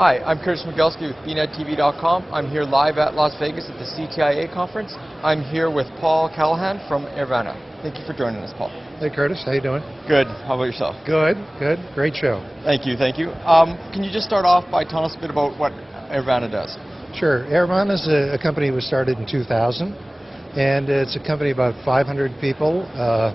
Hi, I'm Curtis Migelski with BNetTV.com. I'm here live at Las Vegas at the CTIA conference. I'm here with Paul Callahan from Airvana. Thank you for joining us, Paul. Hey, Curtis. How you doing? Good. How about yourself? Good. Good. Great show. Thank you. Thank you. Um, can you just start off by telling us a bit about what Airvana does? Sure. Airvana is a, a company that was started in 2000, and it's a company about 500 people, uh,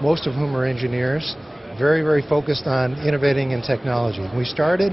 most of whom are engineers, very, very focused on innovating in technology. We started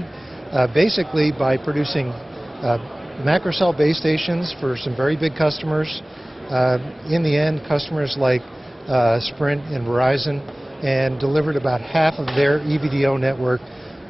uh, basically by producing uh, macrocell base stations for some very big customers. Uh, in the end, customers like uh, Sprint and Verizon, and delivered about half of their EVDO network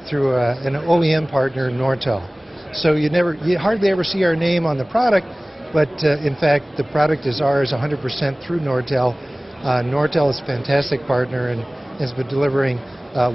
through uh, an OEM partner, Nortel. So you never, you hardly ever see our name on the product, but uh, in fact, the product is ours 100% through Nortel. Nortel is a fantastic partner and has been delivering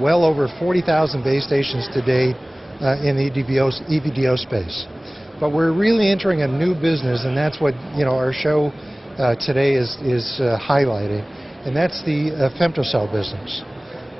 well over 40,000 base stations to date uh, in the EVDO, space. But we're really entering a new business, and that's what you know our show uh, today is is uh, highlighting, and that's the uh, femtocell business.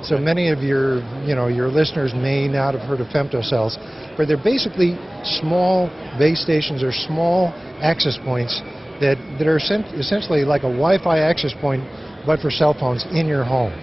So many of your you know your listeners may not have heard of femtocells, but they're basically small base stations or small access points that that are essentially like a Wi-Fi access point, but for cell phones in your home.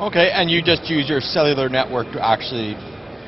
Okay, and you just use your cellular network to actually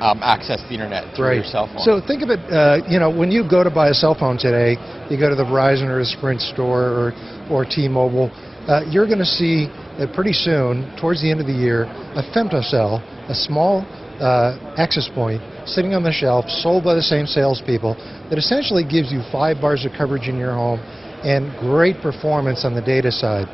um, access the internet through right. your cell phone. So think of it, uh, you know, when you go to buy a cell phone today, you go to the Verizon or the Sprint store or, or T-Mobile, uh, you're going to see that pretty soon, towards the end of the year, a femtocell, a small uh, access point, sitting on the shelf, sold by the same salespeople, that essentially gives you five bars of coverage in your home and great performance on the data side.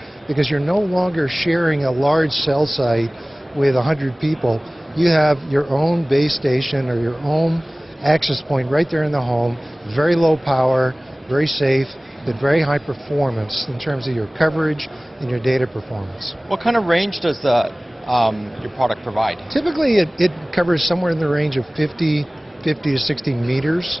Because you're no longer sharing a large cell site with 100 people. You have your own base station or your own access point right there in the home, very low power, very safe, but very high performance in terms of your coverage and your data performance. What kind of range does the, um, your product provide? Typically, it, it, covers somewhere in the range of 50, 50 to 60 meters.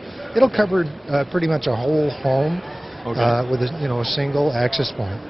It'll cover uh, pretty much a whole home okay. uh, with a, you know a single access point.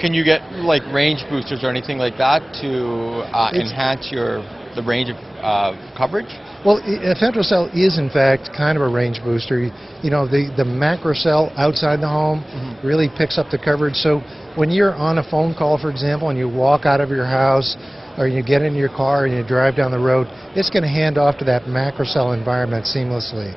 Can you get like range boosters or anything like that to uh, enhance your the range of uh, coverage? Well, a femtocell is in fact kind of a range booster. You know, the, the macro cell outside the home mm-hmm. really picks up the coverage. So when you're on a phone call, for example, and you walk out of your house or you get in your car and you drive down the road, it's going to hand off to that macro cell environment seamlessly.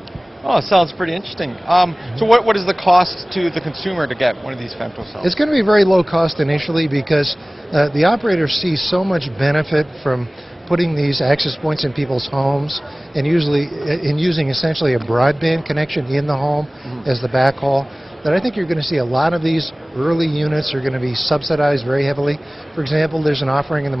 Oh, sounds pretty interesting. Um, mm-hmm. So what, what is the cost to the consumer to get one of these femtocells? It's going to be very low cost initially because uh, the operators see so much benefit from putting these access points in people's homes and usually in using essentially a broadband connection in the home mm-hmm. as the backhaul that I think you're going to see a lot of these early units are going to be subsidized very heavily. For example, there's an offering in the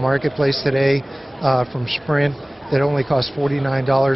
marketplace today uh, from Sprint that only costs $49,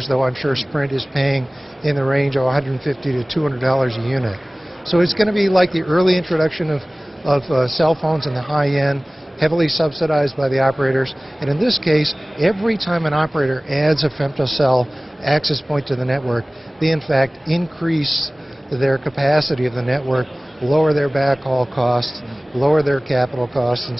though I'm sure Sprint is paying in the range of $150 to $200 a unit. So it's going to be like the early introduction of, of uh, cell phones in the high end heavily subsidized by the operators. And in this case, every time an operator adds a femtocell access point to the network, they in fact increase their capacity of the network, lower their backhaul costs, lower their capital costs, and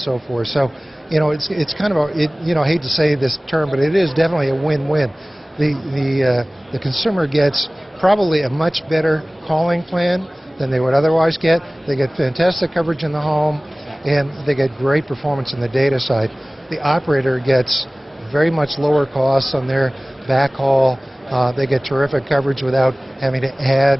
so forth. So, you know, it's it's kind of a it, you know I hate to say this term, but it is definitely a win-win. The the uh, the consumer gets probably a much better calling plan than they would otherwise get. They get fantastic coverage in the home and they get great performance in the data side. The operator gets very much lower costs on their backhaul. Uh, they get terrific coverage without having to add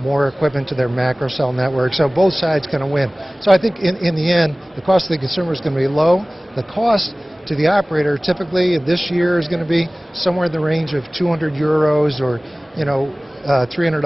more equipment to their macro cell network. So both sides going to win. So I think in, in the end, the cost to the consumer is going to be low. The cost to the operator typically this year is going to be somewhere in the range of 200 euros or you know uh, $300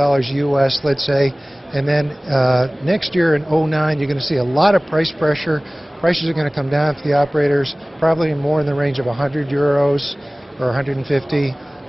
US, let's say. And then uh, next year in 09, you're going to see a lot of price pressure. Prices are going to come down for the operators, probably more in the range of 100 euros or 150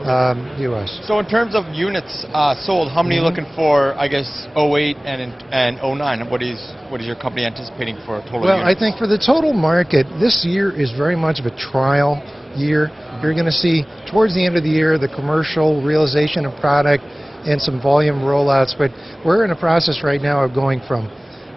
um, US. So in terms of units uh, sold, how many mm-hmm. looking for? I guess 08 and and 09. What is what is your company anticipating for a total? Well, units? I think for the total market, this year is very much of a trial year. You're going to see towards the end of the year the commercial realization of product and some volume rollouts. But we're in a process right now of going from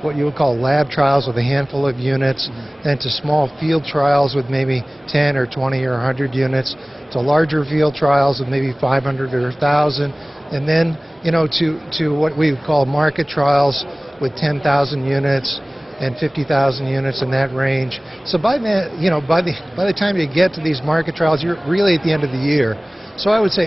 what you would call lab trials with a handful of units, mm-hmm. then to small field trials with maybe 10 or 20 or 100 units, to larger field trials with maybe 500 or 1,000, and then you know to to what we would call market trials with 10,000 units and 50,000 units in that range. So by that, you know, by the by the time you get to these market trials, you're really at the end of the year. So I would say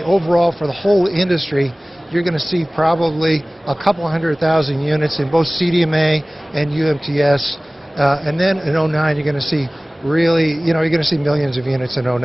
overall for the whole industry, you're going to see probably a couple hundred thousand units in both CDMA and UMTS. Uh, and then in 09, you're going to see really, you know, you're going to see millions of units in 09.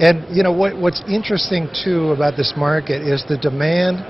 And, you know, what, what's interesting, too, about this market is the demand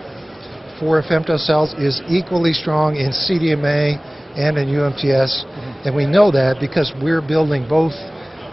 for femtocells is equally strong in CDMA and in UMTS. Mm-hmm. And we know that because we're building both.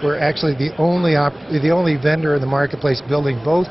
We're actually the only, op- the only vendor in the marketplace building both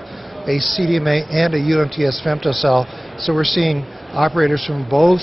a CDMA and a UMTS femtocell. So we're seeing operators from both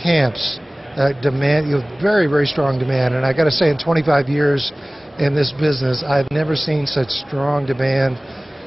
camps uh, demand, you very, very strong demand. And I got to say, in 25 years in this business, I've never seen such strong demand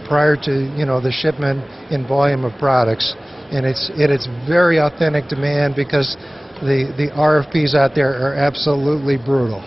prior to you know the shipment in volume of products. And it's it, it's very authentic demand because the the RFPs out there are absolutely brutal,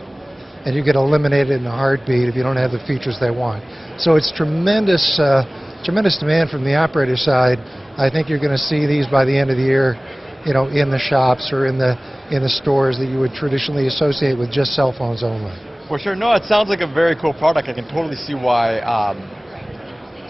and you get eliminated in a heartbeat if you don't have the features they want. So it's tremendous. Uh, tremendous demand from the operator side. I think you're going to see these by the end of the year, you know, in the shops or in the in the stores that you would traditionally associate with just cell phones only. For sure. No, it sounds like a very cool product. I can totally see why um,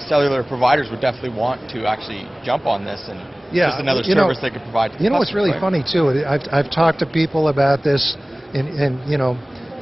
cellular providers would definitely want to actually jump on this and yeah, just another service know, they could provide. you know what's really right? funny too? I've I've talked to people about this, and and you know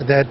that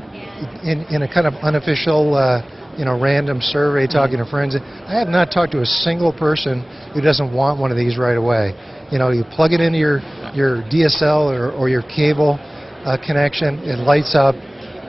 in in a kind of unofficial. Uh, you know, random survey talking to friends. I have not talked to a single person who doesn't want one of these right away. You know, you plug it into your your DSL or, or your cable uh, connection, it lights up,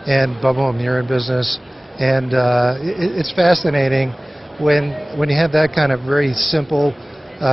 and boom, boom, you're in business. And uh, it, it's fascinating when when you have that kind of very simple uh,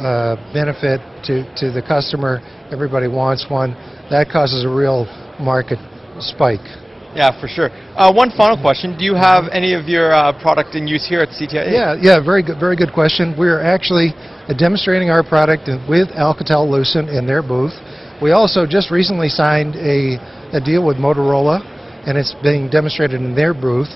uh, benefit to to the customer. Everybody wants one. That causes a real market spike. Yeah, for sure. Uh, one final question: Do you have any of your uh, product in use here at CTIA? Yeah, yeah, very good, very good question. We're actually uh, demonstrating our product with Alcatel-Lucent in their booth. We also just recently signed a, a deal with Motorola, and it's being demonstrated in their booth.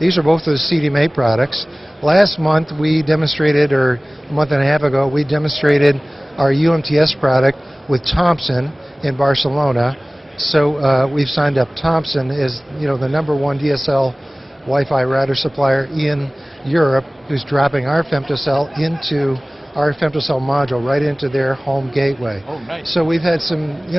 These are both those CDMA products. Last month we demonstrated, or a month and a half ago, we demonstrated our UMTS product with Thomson in Barcelona so uh, we've signed up Thomson as you know the number one DSL Wi-Fi router supplier in Europe, who's dropping our femtocell into our femtocell module right into their home gateway. Oh, nice. So we've had some you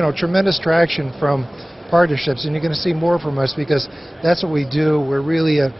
know tremendous traction from partnerships, and you're going to see more from us because that's what we do. We're really a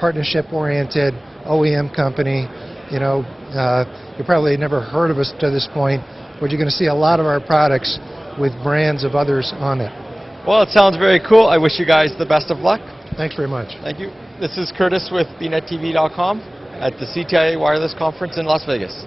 partnership-oriented OEM company. You know, uh, you probably never heard of us to this point, but you're going to see a lot of our products with brands of others on it. Well, it sounds very cool. I wish you guys the best of luck. Thanks very much. Thank you. This is Curtis with BNetTV.com at the CTIA Wireless Conference in Las Vegas.